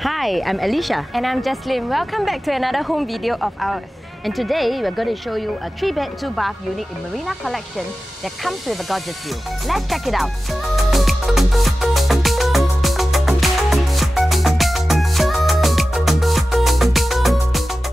Hi, I'm Alycia. And I'm Jesslyn. Welcome back to another home video of ours. And today we're going to show you a 3-bed, 2-bath unit in Marina Collection that comes with a gorgeous view. Let's check it out.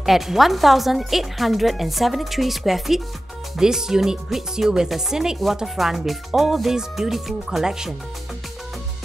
At 1,873 square feet, this unit greets you with a scenic waterfront with all this beautiful collection.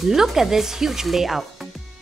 Look at this huge layout.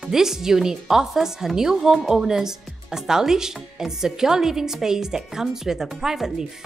This unit offers her new homeowners a stylish and secure living space that comes with a private lift.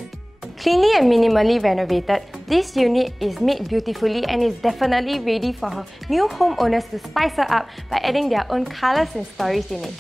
Cleanly and minimally renovated, this unit is made beautifully and is definitely ready for her new homeowners to spice her up by adding their own colours and stories in it.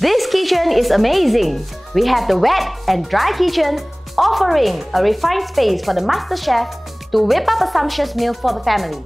This kitchen is amazing! We have the wet and dry kitchen offering a refined space for the master chef to whip up a sumptuous meal for the family.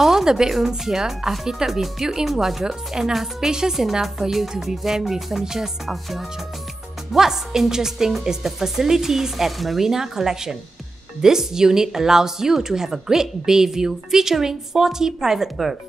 All the bedrooms here are fitted with built-in wardrobes and are spacious enough for you to revamp with furnitures of your choice. What's interesting is the facilities at Marina Collection. This unit allows you to have a great bay view featuring 40 private berths.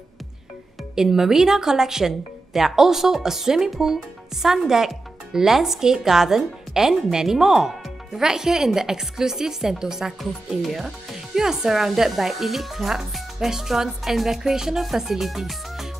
In Marina Collection, there are also a swimming pool, sun deck, landscape garden, and many more. Right here in the exclusive Sentosa Cove area, you are surrounded by elite clubs, restaurants, and recreational facilities,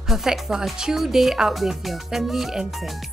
perfect for a chill day out with your family and friends.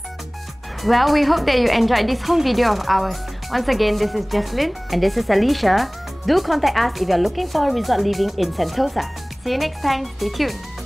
Well, we hope that you enjoyed this home video of ours. Once again, this is Jesslyn. And this is Alycia. Do contact us if you're looking for a resort living in Sentosa. See you next time. Stay tuned.